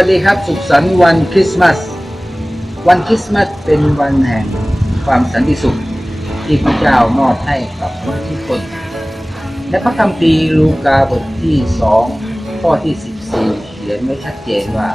วัสดีครับ สุขสันต์วันคริสต์มาส วันคริสต์มาสเป็นวันแห่งความสันติสุขที่พระเจ้ามอบให้กับมนุษย์ทุกคนในพระคัมภีร์ลูกาบทที่สองข้อที่ 14 เขียนไว้ชัดเจนว่า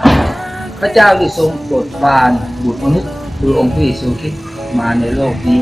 พระเจ้าได้ทรงโปรดปรานบุตรมนุษย์คือองค์พระเยซูคริสต์มาในโลกนี้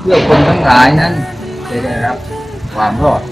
เพื่อคนทั้งหลายนั้นจะได้รับความรอด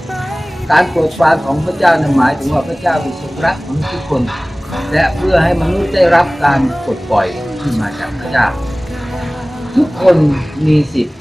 การโปรดปรานของพระเจ้านั้นหมายถึงว่าพระเจ้าได้ทรงรักมนุษย์ทุกคน และเพื่อให้มนุษย์ได้รับการปลดปล่อยที่มาจากพระเจ้าทุกคนมีสิทธิ์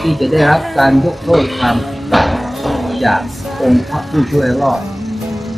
ที่จะได้รับการยกโทษความบาปจากองค์พระผู้ช่วยรอด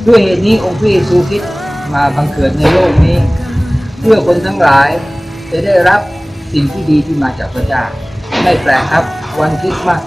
ด้วยเหตุนี้องค์พระเยซูคริสต์มาบังเกิดในโลกนี้ เพื่อคนทั้งหลายจะได้รับสิ่งที่ดีที่มาจากพระเจ้าไม่แปลกครับวันคริสต์มาส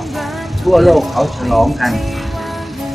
ทั่วโลกเขาฉลองกัน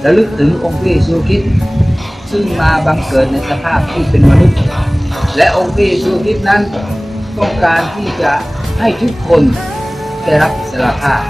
และลึกถึงองค์พระเยซูคริสต์ ซึ่งมาบังเกิดในสภาพที่เป็นมนุษย์ และองค์พระเยซูคริสต์นั้นต้องการที่จะให้ทุกคนได้รับอิสรภาพ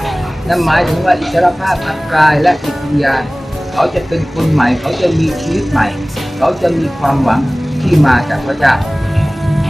นั่นหมายถึงว่าอิสรภาพทางกายและจิตวิญญาณเขาจะเป็นคนใหม่ เขาจะมีชีวิตใหม่ เขาจะมีความหวังที่มาจากพระเจ้า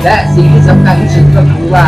และสิ่งที่สำคัญที่สุดก็คือว่า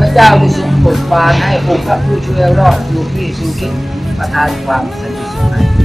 พระเจ้าได้ทรงโปรดปรานให้องค์พระผู้ช่วยรอดอยู่ที่สุคิดประทานความสันติสุขให้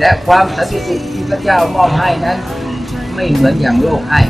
และความสันติสุขที่พระเจ้ามอบให้นั้น ไม่เหมือนอย่างโลกให้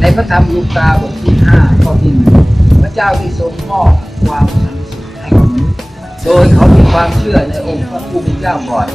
ในพระธรรมลูกาบทที่5ข้อที่หนึ่งพระเจ้าได้ทรงมอบความสันติสุขให้กับมนุษย์โดยเขามีความเชื่อในองค์พระผู้เป็นเจ้าก่อน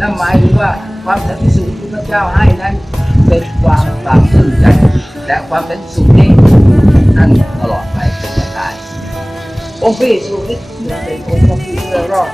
นั่นหมายถึงว่าความสันติสุขที่พระเจ้าให้นั้น เป็นความปราบปลื้มใจ และความเป็นสุขนี้ท่านตลอดไปเป็นประการองค์พระเยซูคริสต์เป็นองค์พระผู้ช่วยรอด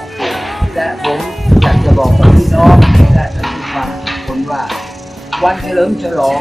และผมอยากจะบอกกับพี่น้อง และท่านผู้ฟังทุกคนว่า วันเฉลิมฉลอง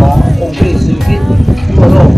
ขององค์พระเยซูคริสต์ทั่วโลก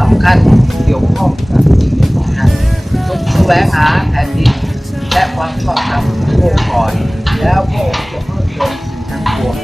สำคัญเกี่ยวข้องกับชีวิตของท่านทรงแสวงหาแผ่นดินและความชอบธรรมของโลกก่อน แล้วพระองค์จะเพิ่มเติมสิ่งทั้งปวง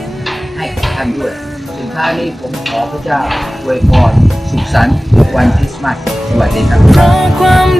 ให้กับท่านด้วยสุดท้ายนี้ผมขอพระเจ้าอวยพรสุขสันต์วันคริสต์มาสสวัสดีครับ